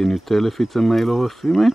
Can you tell if it's a male or a female?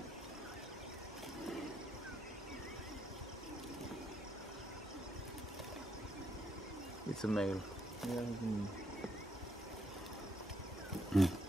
It's a male. Yeah, it's a male. Mm.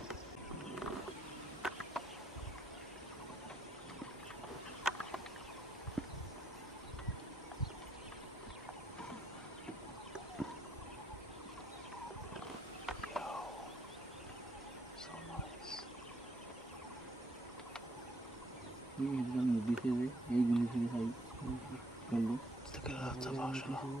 استكالات سبعة عشرة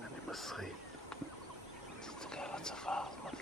يعني مصري استكالات سبعة عشرة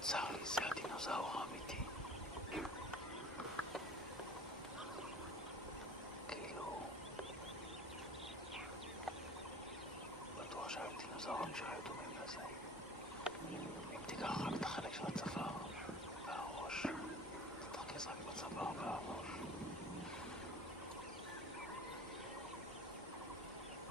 Saudi, Saudi, no, Saudi. Alejandro.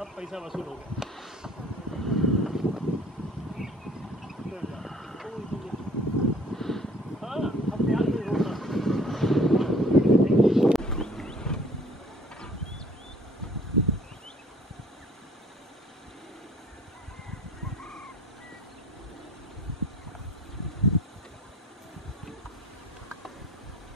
अब पैसा वसूल हो गया